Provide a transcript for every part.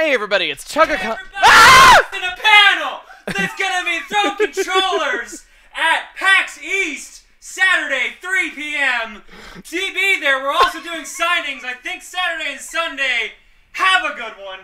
Hey everybody, it's Chugga. Everybody Ah! in a panel that's gonna be throw controllers at PAX East Saturday 3 p.m. To be there, we're also doing signings. I think Saturday and Sunday. Have a good one.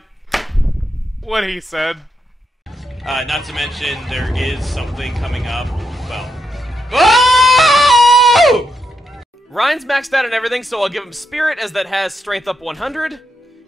What he said. Uh, not to mention, there is something coming up. Well. Oh! Reyn's maxed out and everything, so I'll give him Spirit as that has Strength up 100.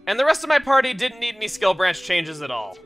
And the rest of my party didn't need any skill branch changes at all.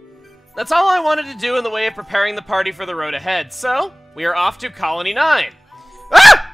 That's all I wanted to do in the way of preparing the party for the road ahead, so we are off to Colony 9. Ah!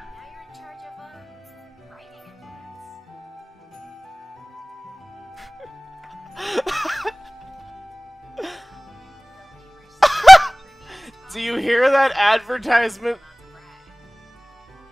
Do you hear that advertisement?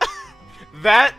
that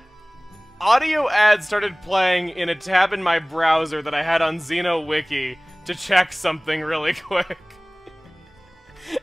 audio ads started playing in a tab in my browser that I had on Xeno Wiki to check something really quick.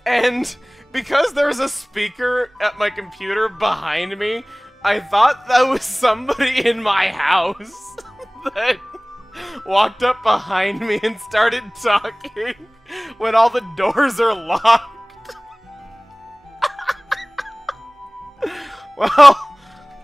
and because there's a speaker at my computer behind me, I thought that was somebody in my house that walked up behind me and started talking when all the doors are locked. Well,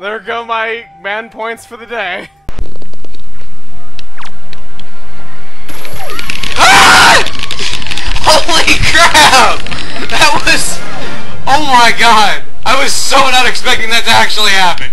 there go my man points for the day. Holy crap! That was... Oh my god! I was so not expecting that to actually happen!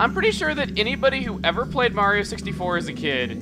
I'm pretty sure that anybody who ever played Mario 64 as a kid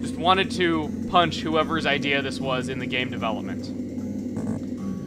just wanted to punch whoever's idea this was in the game development.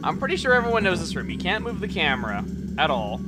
I'm pretty sure everyone knows this room. You can't move the camera at all.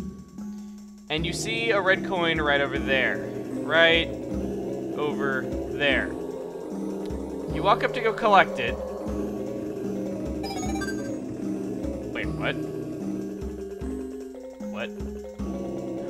And you see a red coin right over there. Right over there. You walk up to go collect it. Wait, what? What?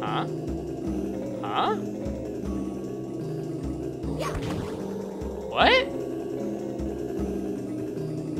Huh? Huh? What?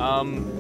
Um.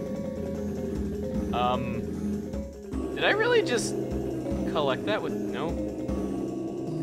Um. Did I really just collect that with no?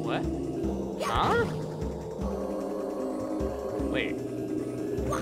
What? Huh? Wait.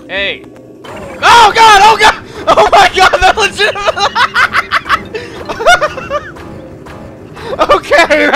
Hey. Oh god! Oh god! Oh my god! That legit. okay.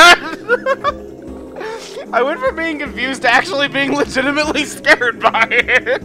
I went from being confused to actually being legitimately scared by it.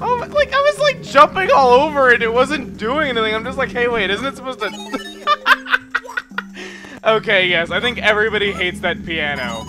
oh, like I was like jumping all over it. It wasn't doing anything. I'm just like, hey, wait, isn't it supposed to? Okay, yes. I think everybody hates that piano.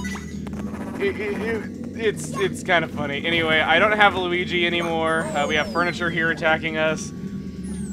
It, it, it, it's it's kind of funny. Anyway, I don't have Luigi anymore. Uh, we have furniture here attacking us.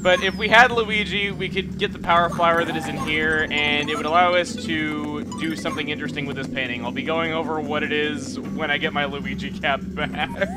But if we had Luigi, we could get the power flower that is in here, and it would allow us to do something interesting with this painting. I'll be going over what it is when I get my Luigi cap back.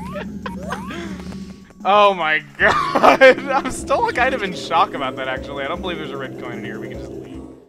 oh my god. I'm still kind of in shock about that, actually. I don't believe there's a red coin in here. We can just